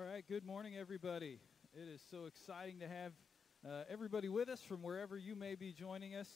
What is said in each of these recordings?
All right, good morning, everybody. It is so exciting to have uh, everybody with us from wherever you may be joining us.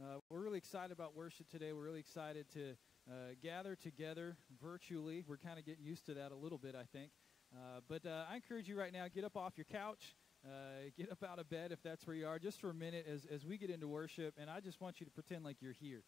Uh, we're really excited about worship today. We're really excited to uh, gather together virtually. We're kind of getting used to that a little bit, I think. Uh, but uh, I encourage you right now, get up off your couch, uh, get up out of bed if that's where you are, just for a minute as, as we get into worship. And I just want you to pretend like you're here.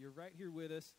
you're right here with us.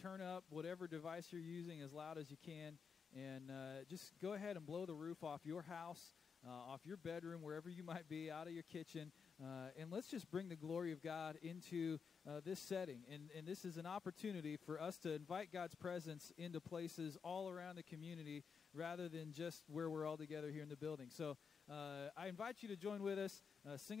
turn up whatever device you're using as loud as you can and uh, just go ahead and blow the roof off your house, uh, off your bedroom, wherever you might be, out of your kitchen, uh, and let's just bring the glory of God into uh, this setting. And, and this is an opportunity for us to invite God's presence into places all around the community rather than just where we're all together here in the building. So uh, I invite you to join with us, uh, sing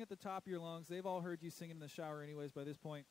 at the top of your lungs. They've all heard you singing in the shower, anyways, by this point.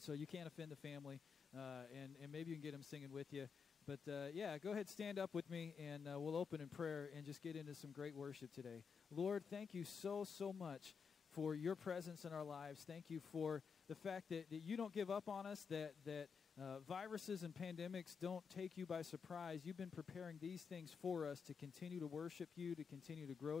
So you can't offend the family, and, and maybe you can get them singing with you. But uh, yeah, go ahead, stand up with me, and uh, we'll open in prayer and just get into some great worship today. Lord, thank you so, so much for your presence in our lives. Thank you for the fact that, that you don't give up on us, that, that uh, viruses and pandemics don't take you by surprise. You've been preparing these things for us to continue to worship you, to continue to grow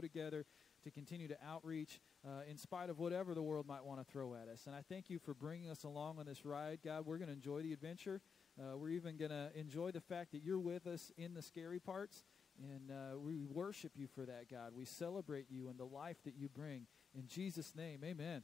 together, to continue to outreach uh, in spite of whatever the world might want to throw at us. And I thank you for bringing us along on this ride. God, we're going to enjoy the adventure. Uh, we're even going to enjoy the fact that you're with us in the scary parts. And uh, we worship you for that, God. We celebrate you and the life that you bring. In Jesus' name, amen.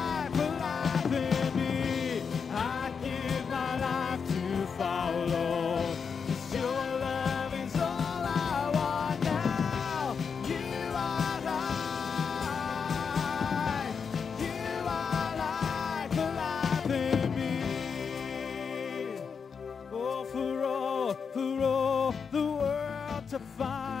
to find.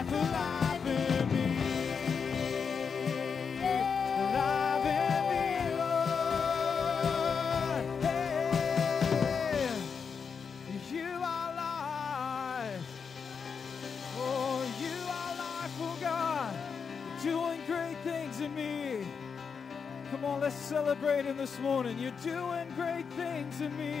This morning. You're doing great things in me,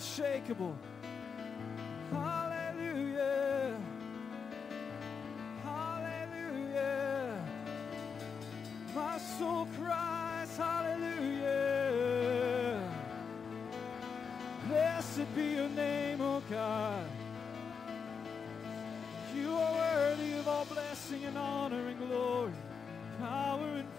unshakable.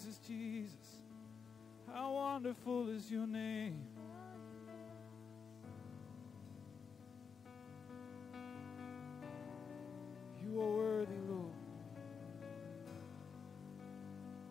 Jesus, Jesus, how wonderful is your name. You are worthy, Lord.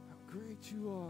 How great you are.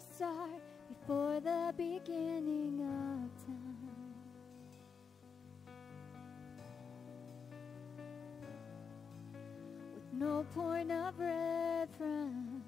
star before the beginning of time. With no point of reference,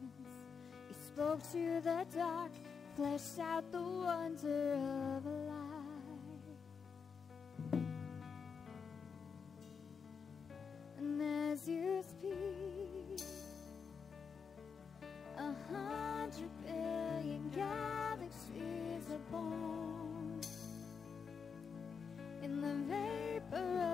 you spoke to the dark, fleshed out the wonder of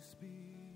speak,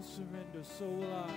chose surrender, so will I.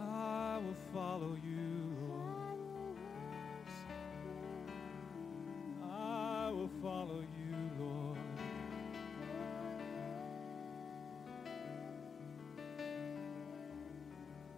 I will follow you. I will follow you, Lord.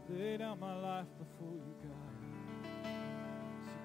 Lay down my life before you, God.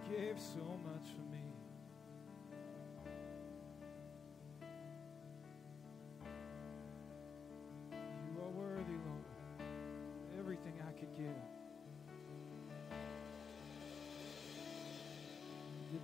You gave so much for me.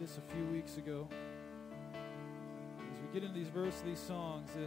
This a few weeks ago. As we get into these verses, these songs, the,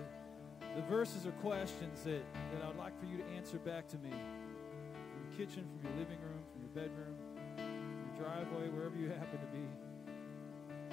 the verses are questions that, that I'd like for you to answer back to me from your kitchen, from your living room, from your bedroom, your driveway, wherever you happen to be.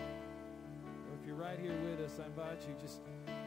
Or if you're right here with us, I invite you just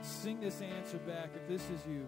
sing this answer back if this is you.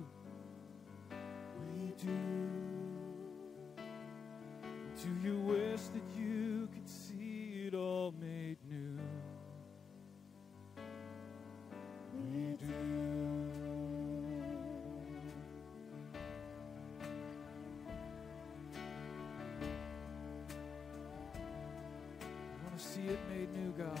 See it made new, God.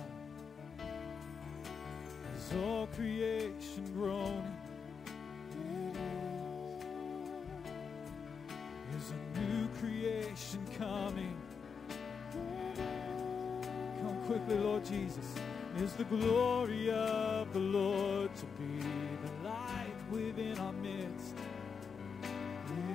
As all creation groaning. Is a new creation coming. Come quickly, Lord Jesus. Is the glory of the Lord to be the light within our midst?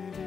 It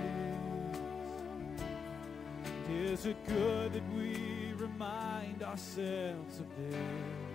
is. Is it good that we remind ourselves of this?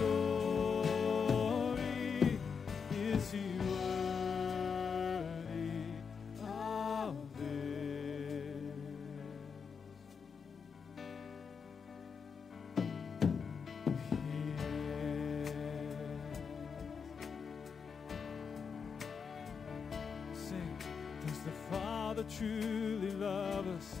truly love us,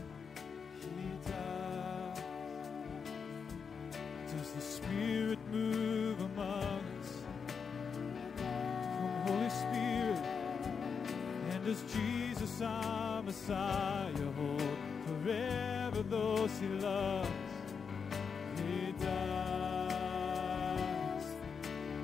He does. Does the Spirit move among us? Come, Holy Spirit, and does Jesus, our Messiah, hold forever those He loves? He dies.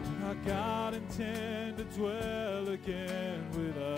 And our God intend to dwell again with us.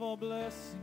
double blessing.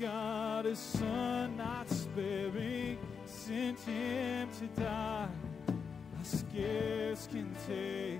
God, his son not sparing, sent him to die. I scarce can take.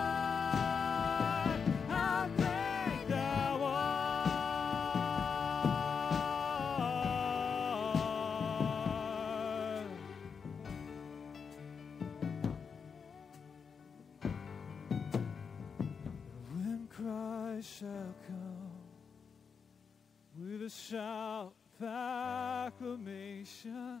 A shout acclamation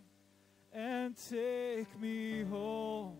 and take me home.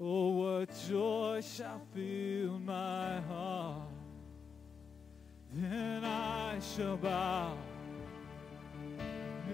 Oh, what joy shall fill my heart. Then I shall bow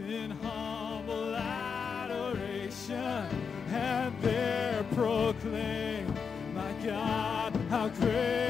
in humble adoration and there proclaim, my God, how great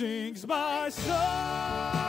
sings my soul,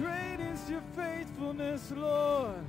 Great is your faithfulness, Lord.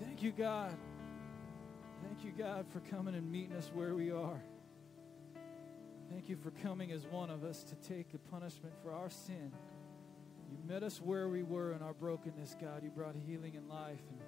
Thank you, God. Thank you, God, for coming and meeting us where we are. Thank you for coming as one of us to take the punishment for our sin. You met us where we were in our brokenness, God. You brought healing and life. And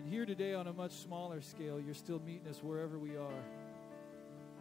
and here today, on a much smaller scale, you're still meeting us wherever we are.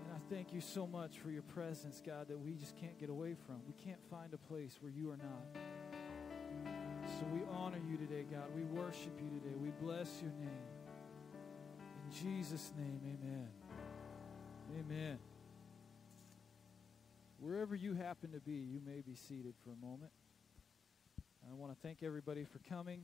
And I thank you so much for your presence, God, that we just can't get away from. We can't find a place where you are not. So we honor you today, God. We worship you today. We bless your name. In Jesus' name, amen. Amen. Wherever you happen to be, you may be seated for a moment. I want to thank everybody for coming.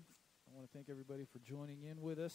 I want to thank everybody for joining in with us.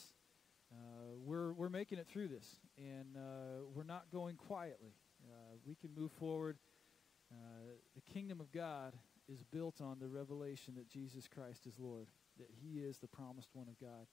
Uh, we're, we're making it through this, and uh, we're not going quietly. Uh, we can move forward. Uh, the kingdom of God is built on the revelation that Jesus Christ is Lord, that He is the promised one of God.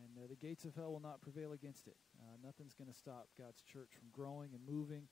And uh, the gates of hell will not prevail against it. Uh, nothing's going to stop God's church from growing and moving.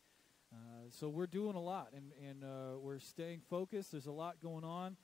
so we're doing a lot, and, and we're staying focused. There's a lot going on.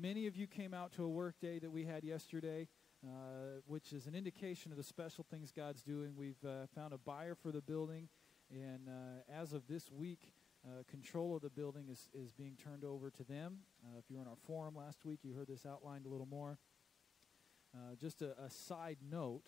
Many of you came out to a work day that we had yesterday, uh, which is an indication of the special things God's doing. We've uh, found a buyer for the building, and uh, as of this week, uh, control of the building is, is being turned over to them. Uh, if you were in our forum last week, you heard this outlined a little more. just a, a, side note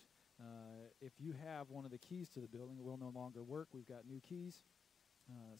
if you have one of the keys to the building, it will no longer work. We've got new keys.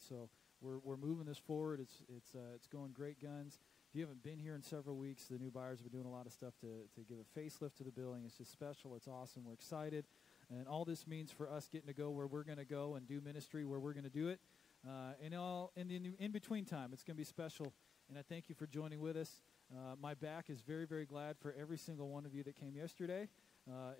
so we're, we're moving this forward. It's, it's, it's going great guns if you haven't been here in several weeks, the new buyers have been doing a lot of stuff to, to give a facelift to the building. It's just special. It's awesome. We're excited. And all this means for us getting to go where we're going to go and do ministry where we're going to do it. Uh, and all in the in between time, it's going to be special. And I thank you for joining with us. Uh, my back is very, very glad for every single one of you that came yesterday. Uh,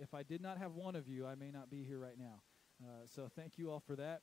if I did not have one of you, I may not be here right now. Uh, so thank you all for that.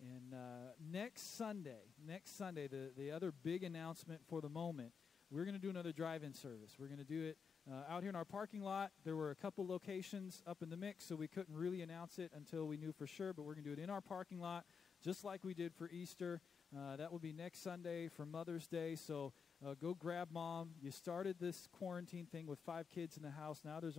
And uh, next Sunday, next Sunday, the, the other big announcement for the moment, we're going to do another drive-in service. We're going to do it uh, out here in our parking lot. There were a couple locations up in the mix, so we couldn't really announce it until we knew for sure. But we're going to do it in our parking lot, just like we did for Easter. Uh, that will be next Sunday for Mother's Day. So uh, go grab mom. You started this quarantine thing with five kids in the house. Now there's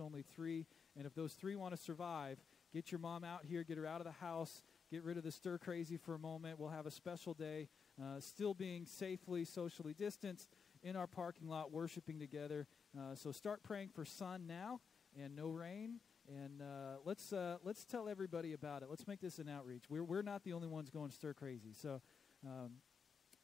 only three. And if those three want to survive, get your mom out here, get her out of the house, get rid of the stir crazy for a moment. We'll have a special day, uh, still being safely socially distanced in our parking lot, worshiping together. Uh, so start praying for sun now and no rain. And uh, let's uh, let's tell everybody about it. Let's make this an outreach. We're we're not the only ones going stir crazy. So um,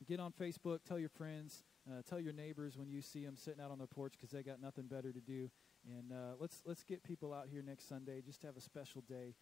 get on Facebook, tell your friends, uh, tell your neighbors when you see them sitting out on their porch because they got nothing better to do. And uh, let's let's get people out here next Sunday. Just to have a special day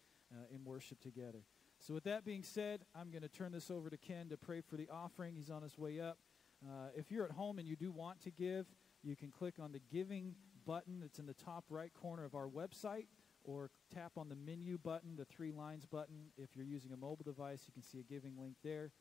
in worship together. So with that being said, I'm going to turn this over to Ken to pray for the offering. He's on his way up. Uh, if you're at home and you do want to give, you can click on the giving button that's in the top right corner of our website or tap on the menu button, the three lines button. If you're using a mobile device, you can see a giving link there.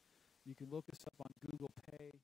You can look us up on Google Pay.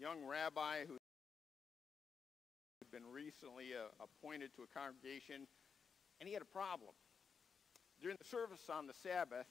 Young rabbi who had been recently uh, appointed to a congregation, and he had a problem. During the service on the Sabbath,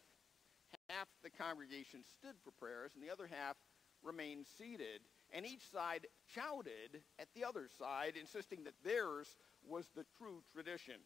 half the congregation stood for prayers, and the other half remained seated, and each side shouted at the other side, insisting that theirs was the true tradition.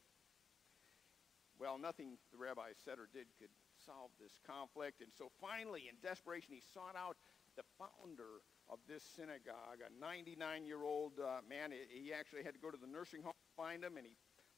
Well, nothing the rabbi said or did could solve this conflict, and so finally, in desperation, he sought out the founder of this synagogue, a 99-year-old uh, man. He actually had to go to the nursing home to find him, and he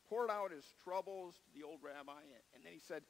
poured out his troubles to the old rabbi, and then he said,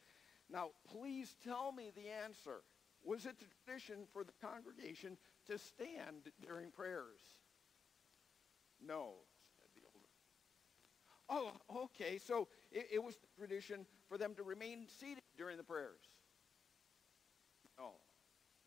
now, please tell me the answer. Was it the tradition for the congregation to stand during prayers? No, said the older. Oh, okay, so it, it was the tradition for them to remain seated during the prayers. No,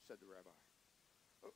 said the rabbi.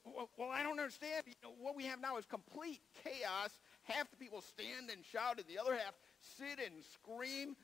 Well, I don't understand. You know, what we have now is complete chaos. Half the people stand and shout, and the other half sit and scream.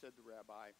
Said the rabbi,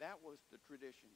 that was the tradition.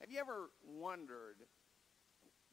Have you ever wondered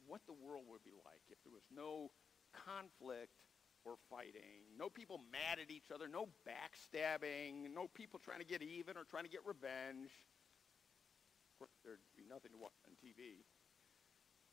what the world would be like if there was no conflict or fighting, no people mad at each other, no backstabbing, no people trying to get even or trying to get revenge? There'd be nothing to watch on TV.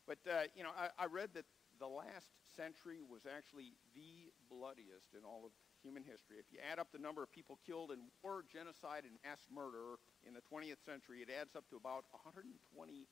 But, uh, you know, I, I read that the last century was actually the bloodiest in all of human history. If you add up the number of people killed in war, genocide, and mass murder in the 20th century, it adds up to about 120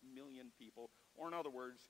million people, or in other words,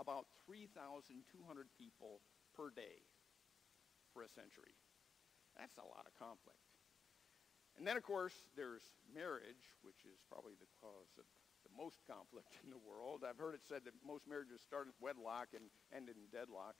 about 3,200 people per day for a century. That's a lot of conflict. And then, of course, there's marriage, which is probably the cause of most conflict in the world. I've heard it said that most marriages start in wedlock and end in deadlock.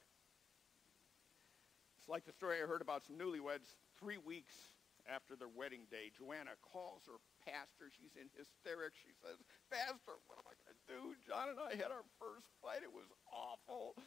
It's like the story I heard about some newlyweds three weeks after their wedding day. Joanna calls her pastor. She's in hysterics. She says, Pastor, what am I going to do? John and I had our first fight. It was awful.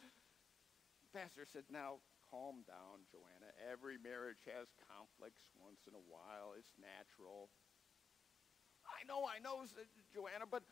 pastor said, now calm down, Joanna. Every marriage has conflicts once in a while. It's natural. I know, I know, said Joanna, but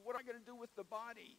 what am I going to do with the body?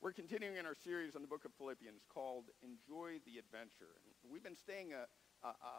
We're continuing in our series on the book of Philippians called Enjoy the Adventure. We've been staying a, a, a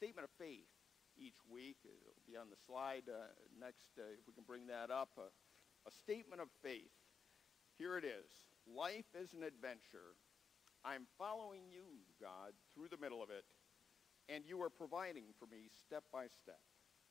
statement of faith each week. It'll be on the slide uh, next, uh, if we can bring that up. A statement of faith. Here it is. Life is an adventure. I'm following you, God, through the middle of it and you are providing for me step by step.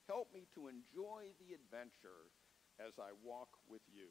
Help me to enjoy the adventure as I walk with you.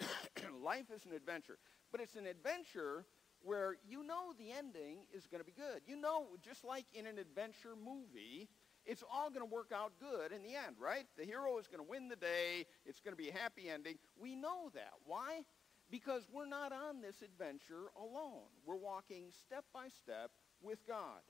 Life is an adventure, but it's an adventure where you know the ending is going to be good. You know, just like in an adventure movie, it's all going to work out good in the end, right? The hero is going to win the day. It's going to be a happy ending. We know that. Why? Because we're not on this adventure alone. We're walking step by step with God.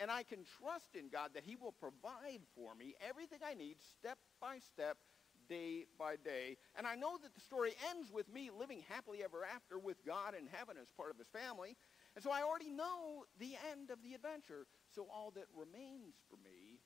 And I can trust in God that he will provide for me everything I need step by step day by day. And I know that the story ends with me living happily ever after with God in heaven as part of his family. And so I already know the end of the adventure. So all that remains for me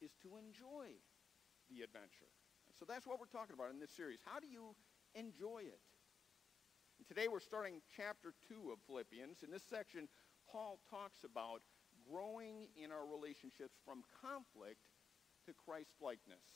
is to enjoy the adventure. So that's what we're talking about in this series. How do you enjoy it? And today we're starting chapter 2 of Philippians. In this section, Paul talks about growing in our relationships from conflict to Christ-likeness.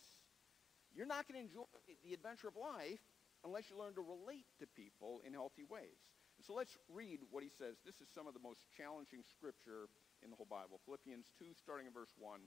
You're not going to enjoy the adventure of life unless you learn to relate to people in healthy ways. And so let's read what he says. This is some of the most challenging scripture in the whole Bible. Philippians 2, starting in verse 1.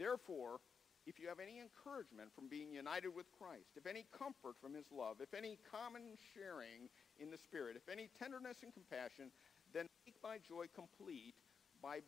Therefore, if you have any encouragement from being united with Christ, if any comfort from his love, if any common sharing in the Spirit, if any tenderness and compassion, then make my joy complete by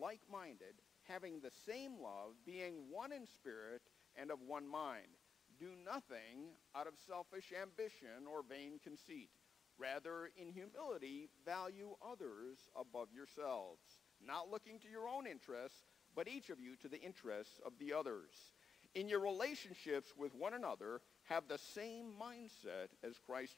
like-minded, having the same love, being one in spirit, and of one mind. Do nothing out of selfish ambition or vain conceit. Rather, in humility, value others above yourselves, not looking to your own interests, but each of you to the interests of the others. In your relationships with one another, have the same mindset as Christ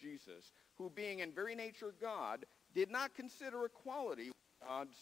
Jesus, who being in very nature God, did not consider equality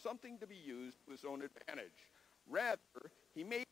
something to be used to his own advantage. Rather, he made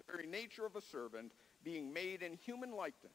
the very nature of a servant, being made in human likeness,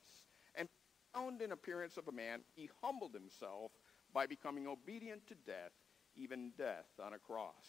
and found in appearance of a man, he humbled himself by becoming obedient to death, even death on a cross.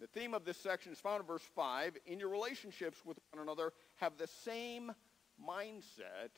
The theme of this section is found in verse 5. In your relationships with one another, have the same mindset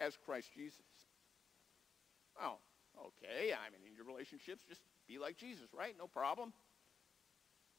as Christ Jesus. Oh, okay. I mean, in your relationships, just be like Jesus, right? No problem.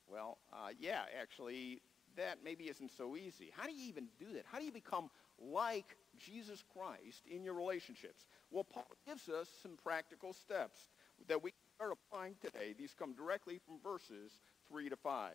Well, uh, yeah, actually, that maybe isn't so easy. How do you even do that? How do you become like Jesus Christ in your relationships? Well, Paul gives us some practical steps that we can start applying today. These come directly from verses 3 to 5.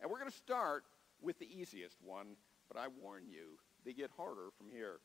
And we're going to start with the easiest one, but I warn you, they get harder from here.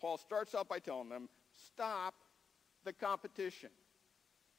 Paul starts out by telling them, stop the competition.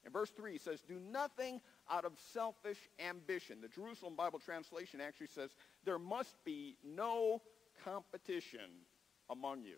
In verse 3, he says, do nothing out of selfish ambition. The Jerusalem Bible translation actually says, there must be no competition among you.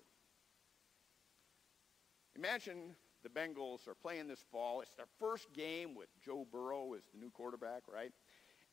Imagine the Bengals are playing this fall. It's their first game with Joe Burrow as the new quarterback, right?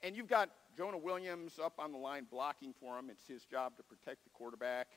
And you've got Jonah Williams up on the line blocking for him. It's his job to protect the quarterback.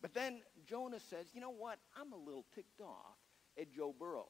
But then Jonah says, you know what? I'm a little ticked off at Joe Burrow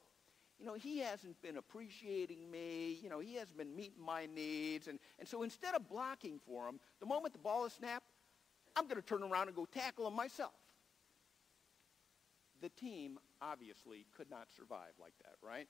you know, he hasn't been appreciating me. You know, he hasn't been meeting my needs. And, and so instead of blocking for him, the moment the ball is snapped, I'm going to turn around and go tackle him myself. The team obviously could not survive like that, right?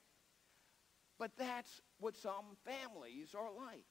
But that's what some families are like.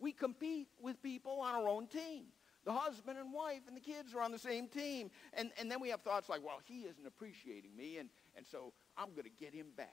We compete with people on our own team. The husband and wife and the kids are on the same team. And, and then we have thoughts like, well, he isn't appreciating me, and, and so I'm going to get him back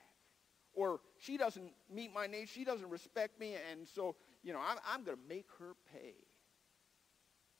or she doesn't meet my needs, she doesn't respect me, and so, you know, I'm, I'm going to make her pay.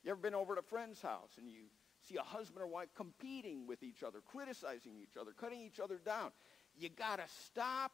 You ever been over at a friend's house and you see a husband or wife competing with each other, criticizing each other, cutting each other down? You got to stop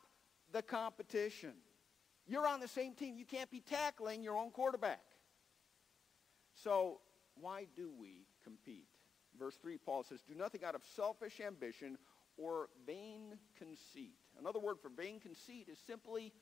the competition. You're on the same team. You can't be tackling your own quarterback. So why do we compete? Verse 3, Paul says, Do nothing out of selfish ambition or vain conceit. Another word for vain conceit is simply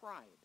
pride.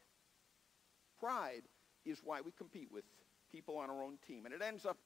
Pride is why we compete with people on our own team, and it ends up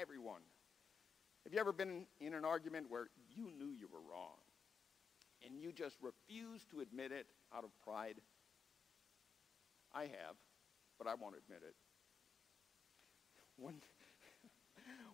everyone. Have you ever been in an argument where you knew you were wrong and you just refused to admit it out of pride? I have, but I won't admit it. One,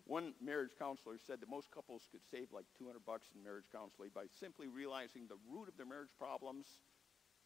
one marriage counselor said that most couples could save like 200 bucks in marriage counseling by simply realizing the root of their marriage problems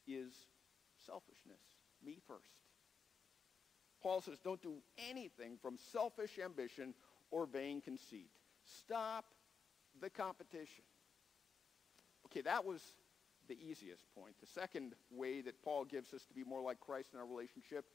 is selfishness, me first. Paul says, don't do anything from selfish ambition or vain conceit. Stop the competition. Okay, that was the easiest point. The second way that Paul gives us to be more like Christ in our relationship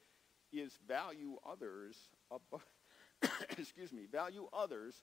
is value others above, excuse me, value others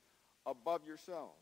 above yourselves.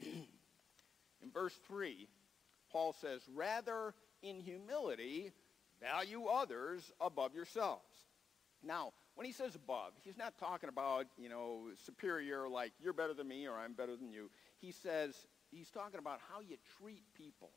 in verse 3, Paul says, rather in humility, value others above yourselves. Now, when he says above, he's not talking about, you know, superior, like you're better than me or I'm better than you. He says, he's talking about how you treat people.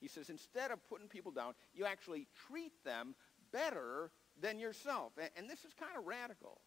He says, instead of putting people down, you actually treat them better than yourself. And, and this is kind of radical.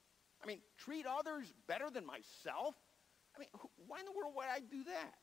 I mean, treat others better than myself? I mean, why in the world would I do that?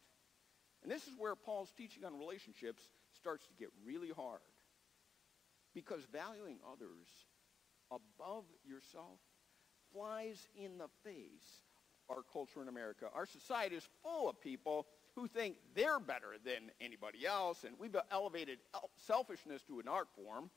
And this is where Paul's teaching on relationships starts to get really hard. Because valuing others above yourself flies in the face of our culture in America. Our society is full of people who think they're better than anybody else, and we've elevated selfishness to an art form.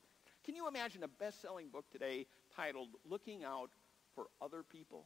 Can you imagine a best-selling book today titled Looking Out for Other People?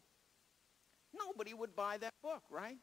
Nobody would buy that book, right?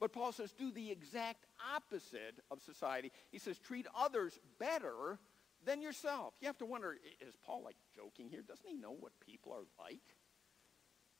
But Paul says do the exact opposite of society. He says treat others better than yourself. You have to wonder, is Paul like joking here? Doesn't he know what people are like?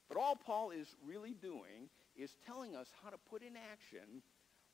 But all Paul is really doing is telling us how to put in action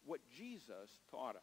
what Jesus taught us.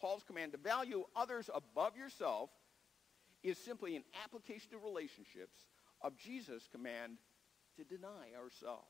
Paul's command to value others above yourself is simply an application of relationships of Jesus' command to deny ourselves.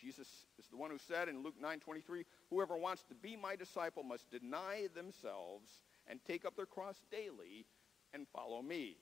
Jesus is the one who said in Luke 9:23, "Whoever wants to be my disciple must deny themselves and take up their cross daily and follow me."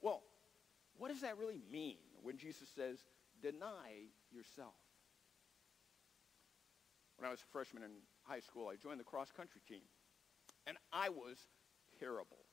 Well, what does that really mean when Jesus says, "Deny yourself"? When I was a freshman in high school, I joined the cross country team, and I was terrible.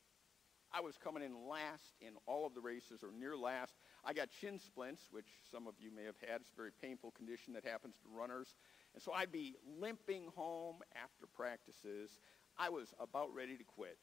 I was coming in last in all of the races or near last. I got shin splints, which some of you may have had. It's a very painful condition that happens to runners. And so I'd be limping home after practices. I was about ready to quit.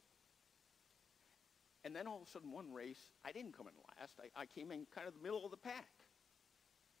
And then all of a sudden, one race, I didn't come in last. I, I came in kind of the middle of the pack.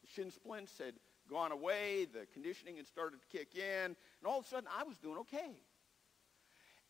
The shin splints had gone away. The conditioning had started to kick in. And all of a sudden, I was doing okay.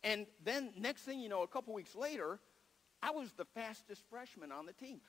And then next thing you know, a couple weeks later, I was the fastest freshman on the team.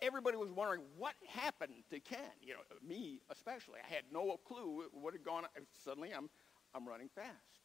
Everybody was wondering what happened to Ken. You know, me especially. I had no clue what had gone on. Suddenly, I'm, I'm running fast.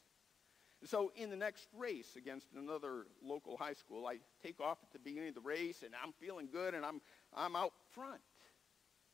So in the next race against another local high school, I take off at the beginning of the race, and I'm feeling good, and I'm, I'm out front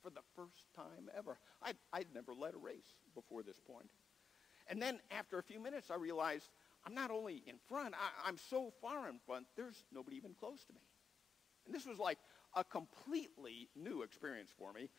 for the first time ever. I'd, I'd never led a race before this point. And then after a few minutes, I realized I'm not only in front, I, I'm so far in front, there's nobody even close to me. And this was like a completely new experience for me.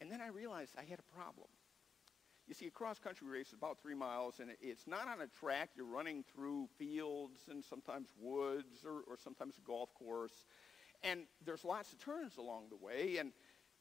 And then I realized I had a problem. You see, a cross-country race is about three miles, and it's not on a track. You're running through fields and sometimes woods or, or sometimes a golf course. And there's lots of turns along the way. And,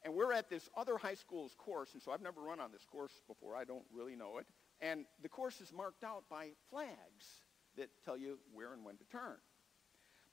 and we're at this other high school's course, and so I've never run on this course before. I don't really know it. And the course is marked out by flags that tell you where and when to turn.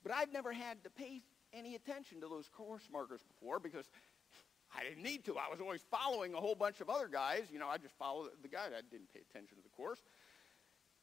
But I've never had to pay any attention to those course markers before because I didn't need to. I was always following a whole bunch of other guys. You know, I just followed the guy. I didn't pay attention to the course.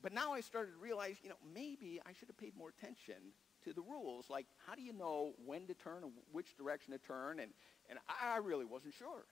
But now I started to realize, you know, maybe I should have paid more attention to the rules. Like, how do you know when to turn and which direction to turn? And, and I really wasn't sure.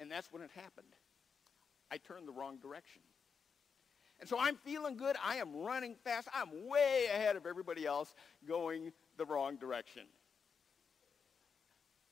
And that's when it happened. I turned the wrong direction. And so I'm feeling good. I am running fast. I'm way ahead of everybody else going the wrong direction.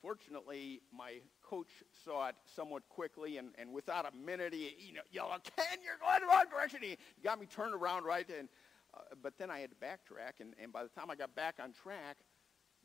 Fortunately, my coach saw it somewhat quickly, and, and without a minute, he you know, yelled, Ken, you're going the wrong direction. He got me turned around right, and, uh, but then I had to backtrack, and, and by the time I got back on track,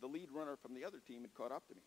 the lead runner from the other team had caught up to me.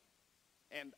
And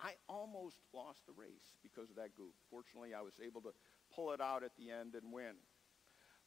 I almost lost the race because of that goof. Fortunately, I was able to pull it out at the end and win.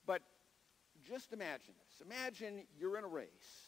But just imagine this. Imagine you're in a race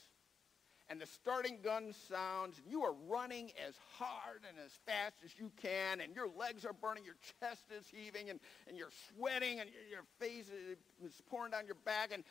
and the starting gun sounds and you are running as hard and as fast as you can and your legs are burning, your chest is heaving and, and you're sweating and your, face is pouring down your back and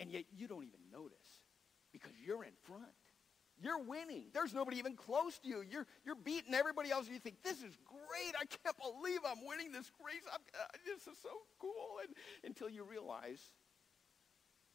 And yet you don't even notice because you're in front. You're winning. There's nobody even close to you. You're, you're beating everybody else. And You think, this is great. I can't believe I'm winning this race. I'm, uh, this is so cool. And, until you realize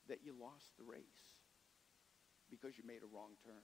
that you lost the race because you made a wrong turn.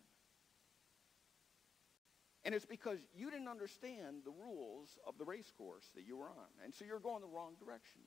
And it's because you didn't understand the rules of the race course that you were on. And so you're going the wrong direction.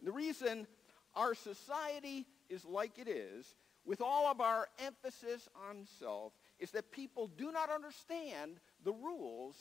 And the reason our society is like it is with all of our emphasis on self is that people do not understand the rules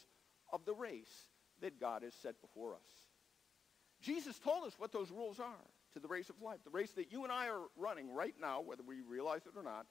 of the race that God has set before us. Jesus told us what those rules are to the race of life, the race that you and I are running right now, whether we realize it or not.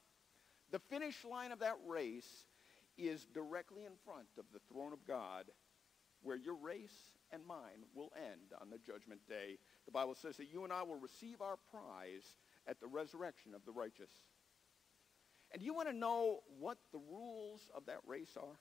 The finish line of that race is directly in front of the throne of God where your race and mine will end on the judgment day. The Bible says that you and I will receive our prize at the resurrection of the righteous. And do you want to know what the rules of that race are?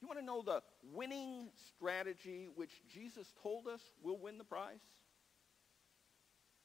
You want to know the winning strategy which Jesus told us will win the prize?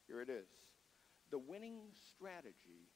Here it is. The winning strategy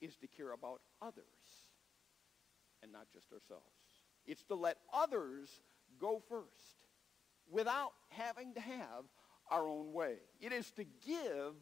is to care about others and not just ourselves. It's to let others go first without having to have our own way. It is to give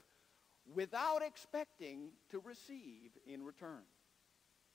without expecting to receive in return.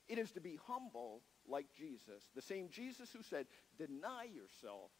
It is to be humble like Jesus, the same Jesus who said, deny yourself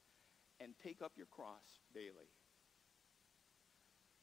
and take up your cross daily.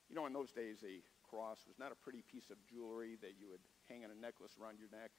You know, in those days, a cross was not a pretty piece of jewelry that you would hang on a necklace around your neck.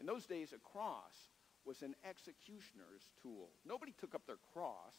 In those days, a cross was an executioner's tool. Nobody took up their cross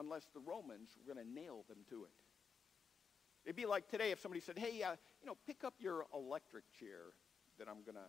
unless the Romans were going to nail them to it. It'd be like today if somebody said, hey, uh, you know, pick up your electric chair that I'm going to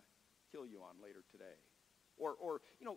kill you on later today. Or, or you know,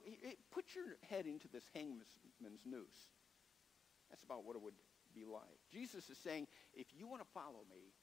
put your head into this hangman's noose. That's about what it would be like. Jesus is saying, if you want to follow me,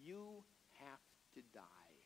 you have to die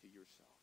to yourself,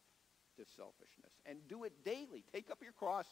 to selfishness. And do it daily. Take up your cross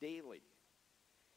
daily.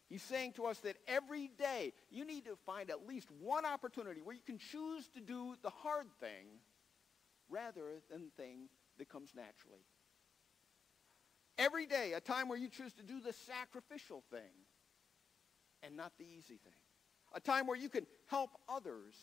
He's saying to us that every day you need to find at least one opportunity where you can choose to do the hard thing rather than the thing that comes naturally. Every day, a time where you choose to do the sacrificial thing and not the easy thing. A time where you can help others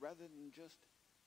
rather than just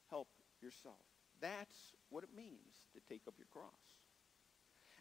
help yourself. That's what it means to take up your cross.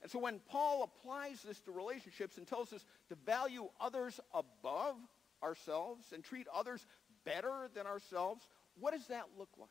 And so when Paul applies this to relationships and tells us to value others above ourselves and treat others better than ourselves, what does that look like?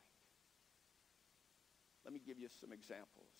Let me give you some examples.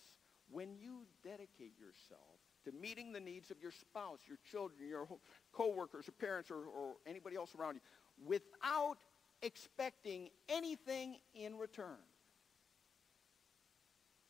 When you dedicate yourself to meeting the needs of your spouse, your children, your coworkers, your parents, or, or anybody else around you, without expecting anything in return,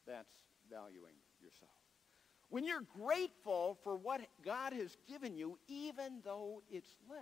that's valuing. When you're grateful for what God has given you, even though it's less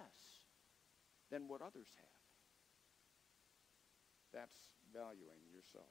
than what others have, that's valuing yourself,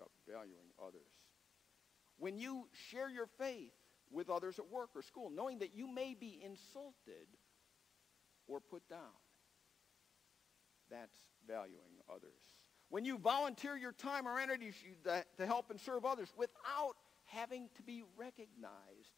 uh, valuing others. When you share your faith with others at work or school, knowing that you may be insulted or put down, that's valuing others. When you volunteer your time or energy to help and serve others without having to be recognized,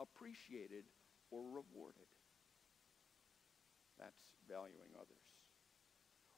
appreciated, or rewarded. That's valuing others.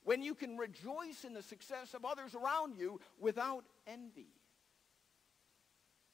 When you can rejoice in the success of others around you without envy.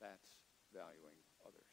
That's valuing others.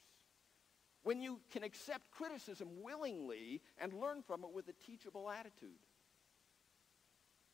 When you can accept criticism willingly and learn from it with a teachable attitude.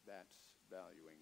That's valuing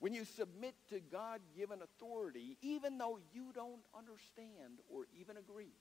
when you submit to God-given authority, even though you don't understand or even agree,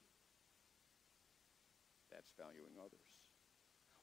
that's valuing others.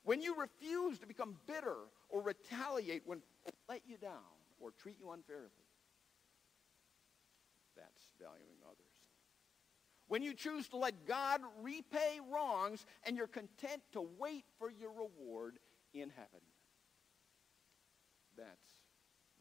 When you refuse to become bitter or retaliate when people let you down or treat you unfairly, that's valuing others. When you choose to let God repay wrongs and you're content to wait for your reward in heaven, that's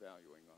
valuing others.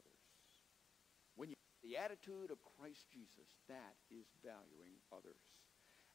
When you the attitude of Christ Jesus, that is valuing others.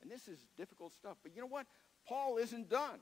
And this is difficult stuff. But you know what? Paul isn't done.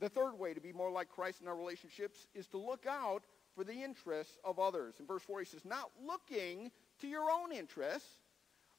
The third way to be more like Christ in our relationships is to look out for the interests of others. In verse 4, he says, not looking to your own interests,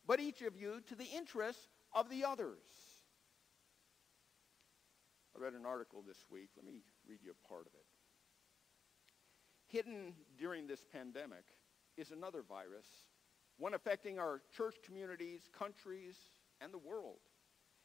but each of you to the interests of the others. I read an article this week. Let me read you a part of it. Hidden during this pandemic is another virus, one affecting our church communities, countries, and the world.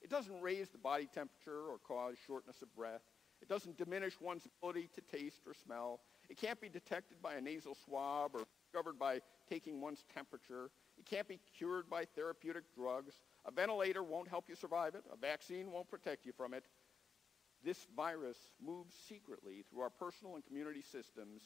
It doesn't raise the body temperature or cause shortness of breath. It doesn't diminish one's ability to taste or smell. It can't be detected by a nasal swab or discovered by taking one's temperature. It can't be cured by therapeutic drugs. A ventilator won't help you survive it. A vaccine won't protect you from it. This virus moves secretly through our personal and community systems,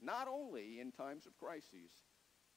not only in times of crises,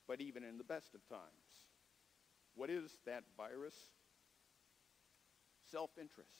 but even in the best of times. What is that virus? Self-interest.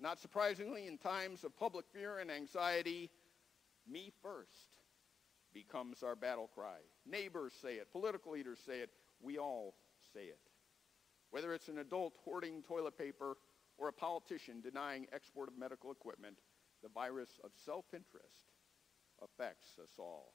Not surprisingly, in times of public fear and anxiety, me first becomes our battle cry. Neighbors say it. Political leaders say it. We all say it. Whether it's an adult hoarding toilet paper or a politician denying export of medical equipment, the virus of self-interest affects us all.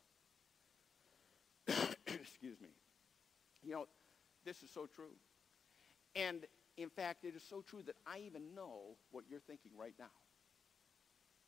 Excuse me. You know, this is so true. And in fact, it is so true that I even know what you're thinking right now.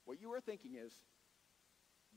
What you are thinking is,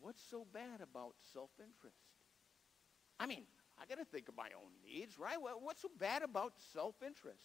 what's so bad about self-interest? I mean, I got to think of my own needs, right? What's so bad about self-interest?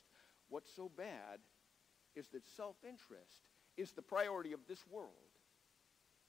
What's so bad is that self-interest is the priority of this world,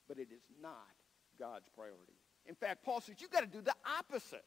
but it is not God's priority. In fact, Paul says you've got to do the opposite.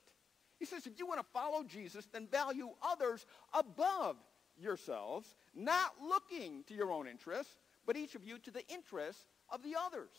He says if you want to follow Jesus, then value others above yourselves, not looking to your own interests, but each of you to the interests of the others.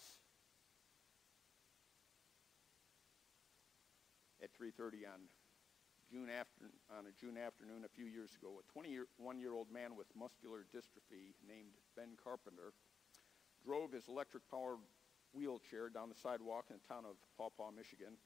At 3.30 on June after, on a June afternoon a few years ago, a 21-year-old man with muscular dystrophy named Ben Carpenter drove his electric-powered wheelchair down the sidewalk in the town of Paw Paw, Michigan.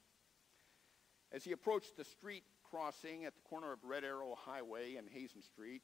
As he approached the street crossing at the corner of Red Arrow Highway and Hazen Street,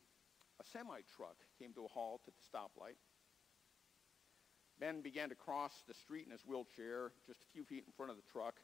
a semi-truck came to a halt at the stoplight. Ben began to cross the street in his wheelchair just a few feet in front of the truck.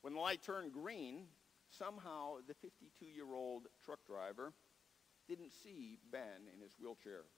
When the light turned green, somehow the 52-year-old truck driver didn't see Ben in his wheelchair.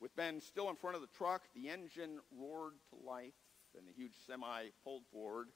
With Ben still in front of the truck, the engine roared to life and the huge semi pulled forward.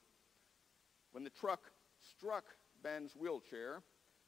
When the truck struck Ben's wheelchair,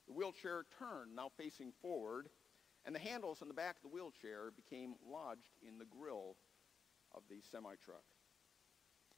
the wheelchair turned, now facing forward, and the handles on the back of the wheelchair became lodged in the grill of the semi-truck.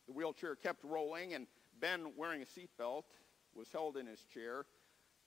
The wheelchair kept rolling, and Ben, wearing a seatbelt, was held in his chair.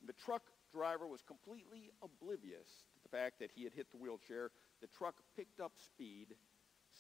The truck driver was completely oblivious to the fact that he had hit the wheelchair. The truck picked up speed,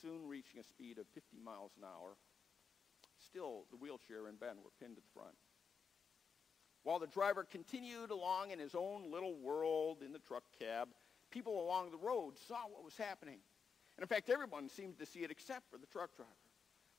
soon reaching a speed of 50 miles an hour. Still, the wheelchair and Ben were pinned to the front. While the driver continued along in his own little world in the truck cab, people along the road saw what was happening. And in fact, everyone seemed to see it except for the truck driver.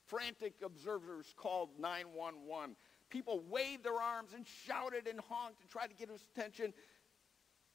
Frantic observers called 911. People waved their arms and shouted and honked and tried to get his attention.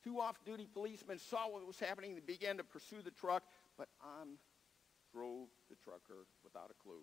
Two off-duty policemen saw what was happening. They began to pursue the truck, but on drove the trucker without a clue.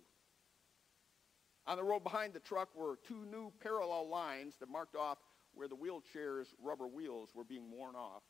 On the road behind the truck were two new parallel lines that marked off where the wheelchair's rubber wheels were being worn off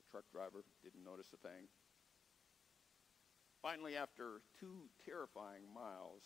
The truck driver didn't notice a thing. Finally, after two terrifying miles,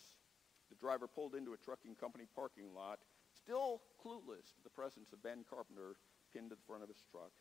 the driver pulled into a trucking company parking lot, still clueless to the presence of Ben Carpenter pinned to the front of his truck.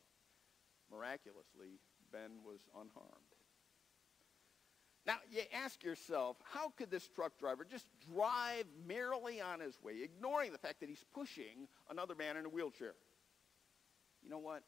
Miraculously, Ben was unharmed. Now, you ask yourself, how could this truck driver just drive merrily on his way, ignoring the fact that he's pushing another man in a wheelchair? You know what?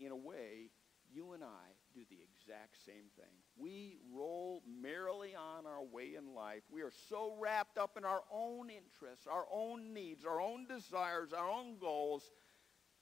in a way, you and I do the exact same thing. We roll merrily on our way in life. We are so wrapped up in our own interests, our own needs, our own desires, our own goals.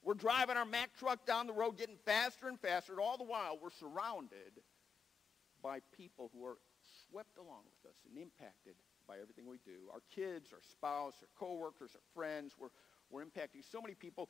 We're driving our Mack truck down the road getting faster and faster, and all the while we're surrounded by people who are swept along with us and impacted by everything we do. Our kids, our spouse, our coworkers, our friends, we're, we're impacting so many people,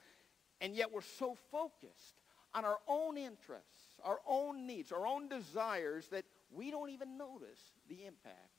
and yet we're so focused on our own interests, our own needs, our own desires that we don't even notice the impact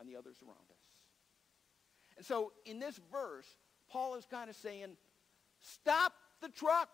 on the others around us. And so in this verse, Paul is kind of saying, stop the truck.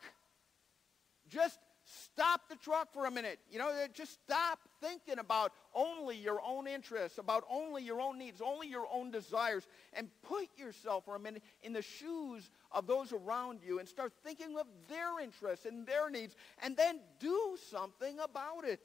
Just stop the truck for a minute. You know, uh, just stop thinking about only your own interests, about only your own needs, only your own desires, and put yourself for a minute in the shoes of those around you and start thinking of their interests and their needs, and then do something about it.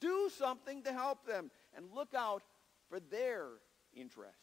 Do something to help them and look out for their interests.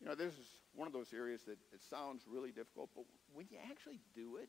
You know, this is one of those areas that it sounds really difficult, but when you actually do it,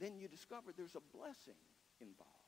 then you discover there's a blessing involved.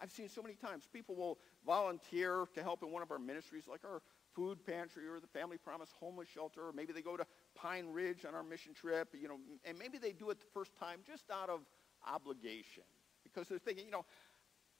I've seen so many times people will volunteer to help in one of our ministries, like our food pantry or the Family Promise homeless shelter, or maybe they go to Pine Ridge on our mission trip, you know, and maybe they do it the first time just out of obligation because they're thinking, you know,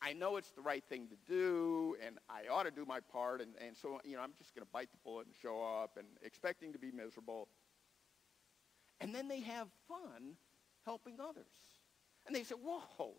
I know it's the right thing to do, and I ought to do my part, and, and so, you know, I'm just going to bite the bullet and show up and expecting to be miserable. And then they have fun helping others. And they say, whoa, whoa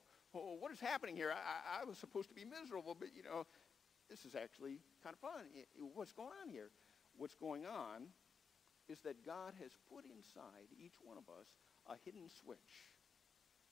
what is happening here? I, I, was supposed to be miserable, but, you know, this is actually kind of fun. What's going on here? What's going on is that God has put inside each one of us a hidden switch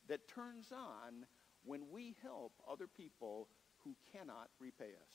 that turns on when we help other people who cannot repay us.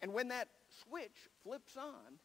And when that switch flips on,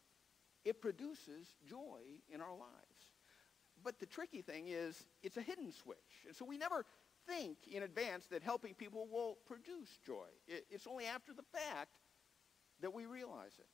it produces joy in our lives but the tricky thing is it's a hidden switch. And so we never think in advance that helping people will produce joy. It, it's only after the fact that we realize it.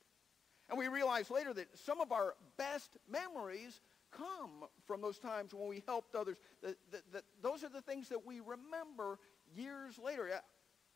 And we realize later that some of our best memories come from those times when we helped others. The, the, the, those are the things that we remember years later.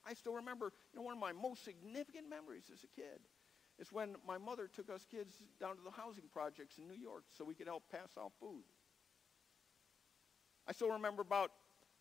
I still remember you know, one of my most significant memories as a kid is when my mother took us kids down to the housing projects in New York so we could help pass out food. I still remember about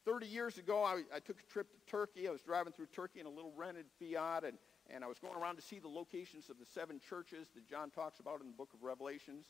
30 years ago, I, I, took a trip to Turkey. I was driving through Turkey in a little rented Fiat, and, and I was going around to see the locations of the seven churches that John talks about in the book of Revelations.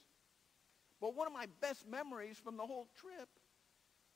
But one of my best memories from the whole trip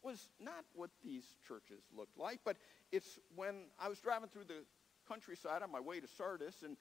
was not what these churches looked like, but it's when I was driving through the countryside on my way to Sardis, and,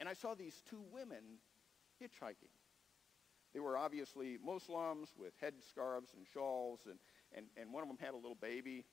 and I saw these two women hitchhiking. They were obviously Muslims with head scarves and shawls, and, and, and one of them had a little baby.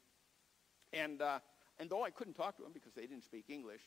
And, uh, and though I couldn't talk to them because they didn't speak English,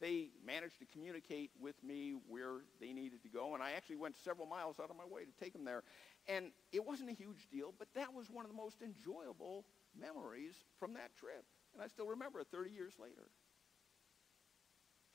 they managed to communicate with me where they needed to go. And I actually went several miles out of my way to take them there. And it wasn't a huge deal, but that was one of the most enjoyable memories from that trip. And I still remember it 30 years later.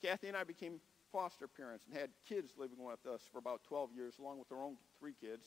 Kathy and I became foster parents and had kids living with us for about 12 years, along with our own three kids.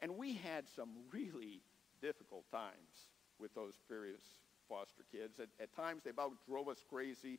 And we had some really difficult times with those various foster kids. At, at times, they about drove us crazy.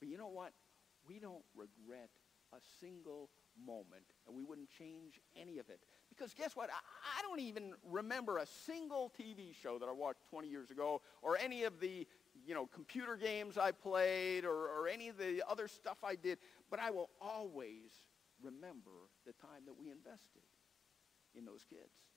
But you know what? We don't regret a single moment, and we wouldn't change any of it. Because guess what? I, I, don't even remember a single TV show that I watched 20 years ago or any of the you know, computer games I played or, or any of the other stuff I did. But I will always remember the time that we invested in those kids.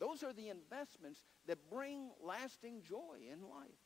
Those are the investments that bring lasting joy in life.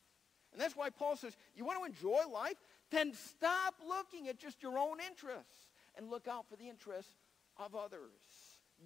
And that's why Paul says, you want to enjoy life? Then stop looking at just your own interests and look out for the interests of others.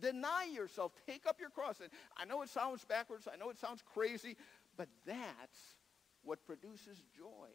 Deny yourself. Take up your cross. And I know it sounds backwards. I know it sounds crazy. But that's what produces joy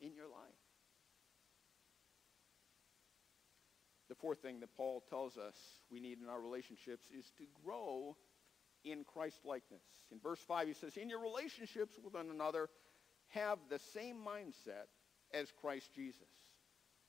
in your life. The fourth thing that Paul tells us we need in our relationships is to grow in Christ likeness. In verse 5, he says, In your relationships with one another, have the same mindset as Christ Jesus.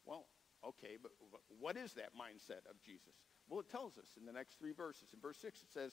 Well, okay, but, but what is that mindset of Jesus? Well, it tells us in the next three verses. In verse 6, it says,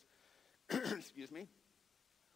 excuse me,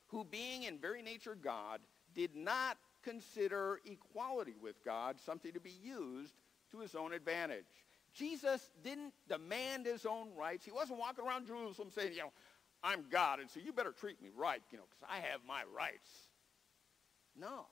who being in very nature God, did not consider equality with God something to be used to his own advantage. Jesus didn't demand his own rights. He wasn't walking around Jerusalem saying, you know, I'm God, and so you better treat me right, you know, because I have my rights. No,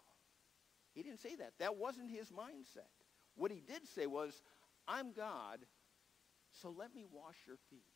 he didn't say that. That wasn't his mindset. What he did say was, I'm God, so let me wash your feet.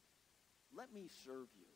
Let me serve you.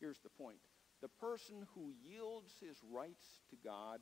Here's the point. The person who yields his rights to God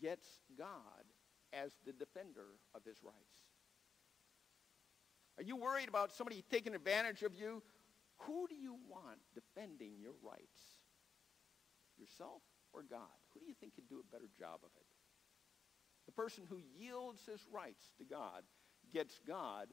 gets God as the defender of his rights. Are you worried about somebody taking advantage of you? Who do you want defending your rights? Yourself or God? Who do you think can do a better job of it? The person who yields his rights to God gets God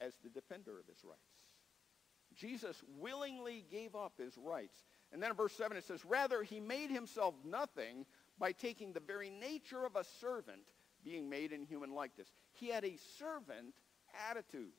as the defender of his rights. Jesus willingly gave up his rights. And then in verse 7 it says, Rather, he made himself nothing by taking the very nature of a servant, being made in human likeness. He had a servant attitude.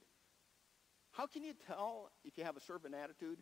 How can you tell if you have a servant attitude?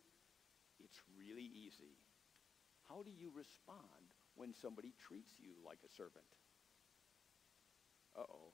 It's really easy. How do you respond when somebody treats you like a servant? Uh-oh.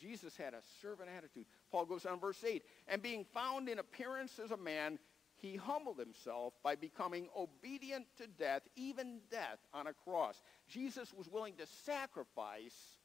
Jesus had a servant attitude. Paul goes on verse 8, and being found in appearance as a man, he humbled himself by becoming obedient to death, even death on a cross. Jesus was willing to sacrifice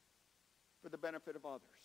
for the benefit of others.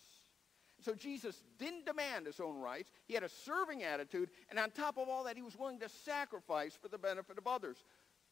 So Jesus didn't demand his own rights. He had a serving attitude, and on top of all that, he was willing to sacrifice for the benefit of others.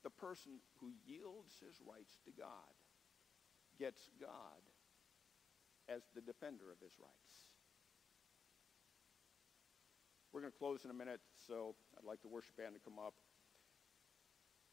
The person who yields his rights to God gets God as the defender of his rights. We're going to close in a minute, so I'd like the worship band to come up.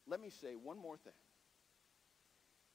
Let me say one more thing.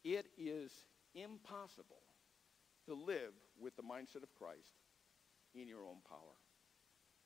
It is impossible to live with the mindset of Christ in your own power.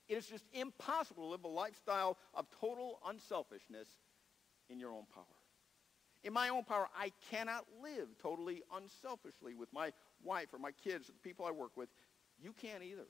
It is just impossible to live a lifestyle of total unselfishness in your own power. In my own power, I cannot live totally unselfishly with my wife or my kids or the people I work with. You can't either.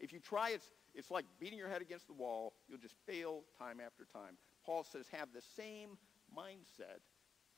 If you try, it's, it's like beating your head against the wall. You'll just fail time after time. Paul says, have the same mindset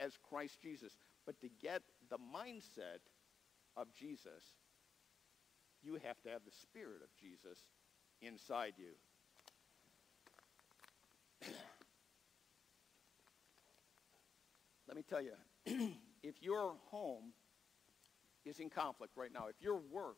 as Christ Jesus. But to get the mindset of Jesus, you have to have the Spirit of Jesus inside you. Let me tell you, if your home is in conflict right now, if your work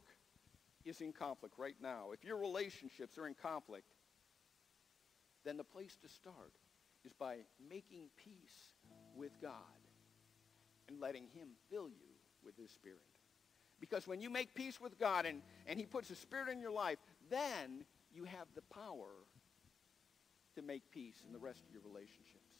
is in conflict right now, if your relationships are in conflict, then the place to start is by making peace with God and letting him fill you with his spirit. Because when you make peace with God and, and he puts his spirit in your life, then you have the power to make peace in the rest of your relationships.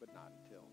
But not until.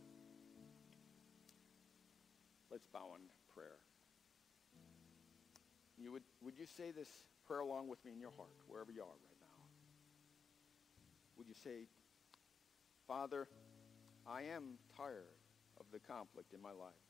Let's bow in prayer. You would, would you say this prayer along with me in your heart, wherever you are right now? Would you say, Father, I am tired of the conflict in my life.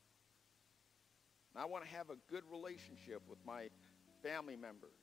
And I want to have a good relationship with my family members,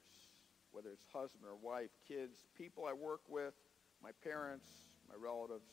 whether it's husband or wife, kids, people I work with, my parents, my relatives.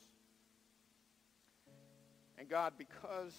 And God, because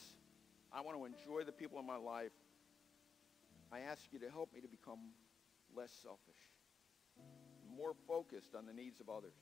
I want to enjoy the people in my life. I ask you to help me to become less selfish, more focused on the needs of others.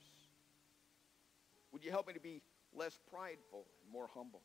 Would you help me to be less prideful and more humble?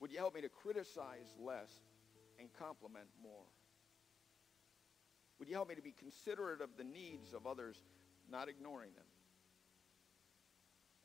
Would you help me to criticize less and compliment more? Would you help me to be considerate of the needs of others, not ignoring them?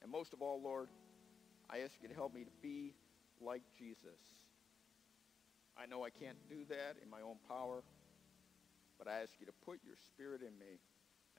And most of all, Lord, I ask you to help me to be like Jesus. I know I can't do that in my own power, but I ask you to put your spirit in me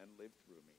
and live through me.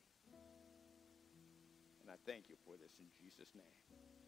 And I thank you for this in Jesus' name.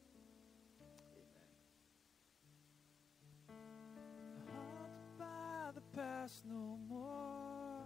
By the past no more.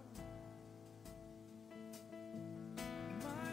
My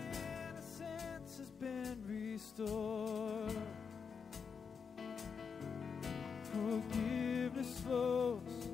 innocence has been restored. Forgiveness flows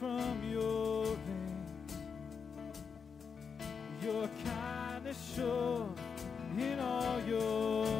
from your veins. Your kindness shows in all your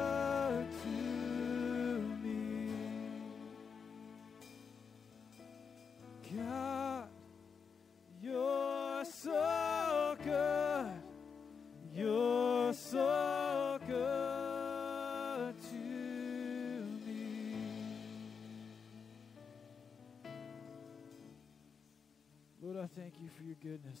goodness.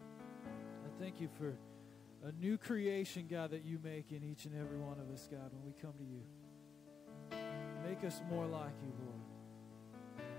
I thank you for a new creation, God, that you make in each and every one of us, God, when we come to you. Make us more like you, Lord.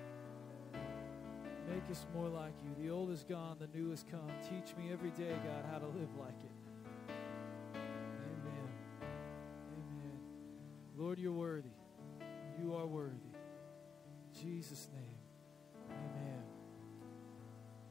Make us more like you. The old is gone, the new has come. Teach me every day, God, how to live like it. Amen. Amen. Lord, you're worthy. You are worthy. In Jesus' name.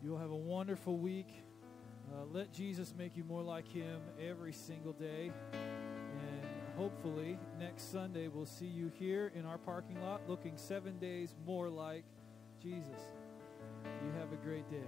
You'll have a wonderful week. Uh, let Jesus make you more like him every single day. And hopefully, next Sunday, we'll see you here in our parking lot looking seven days more like Jesus. You have a great day.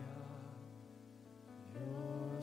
God, you're